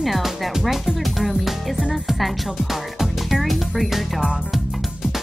know that regular grooming is an essential part of caring for your dog.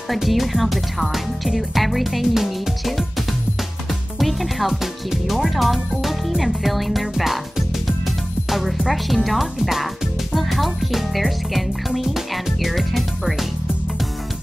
But do you have the time to do everything you need to? We can help you keep your dog looking and feeling their best. A refreshing dog bath will help keep their skin clean and irritant free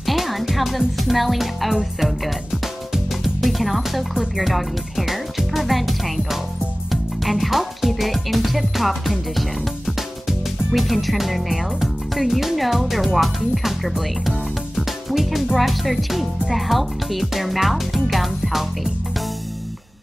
and have them smelling oh so good. We can also clip your doggy's hair to prevent tangles and help keep it in tip-top condition. We can trim their nails so you know they're walking comfortably. We can brush their teeth to help keep their mouth and gums healthy.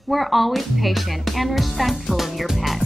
We're always patient and respectful of your pet.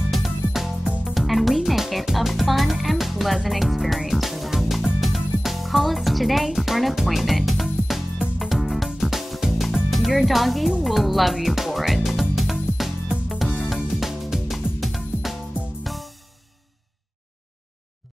And we make it a fun and pleasant experience for them. Call us today for an appointment. Your doggy will love you for it.